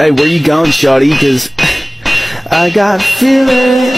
Hey, where you going, shawty? Cause I got a feeling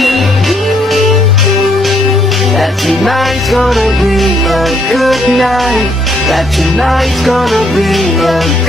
that tonight's gonna be a good night. That tonight's gonna be a.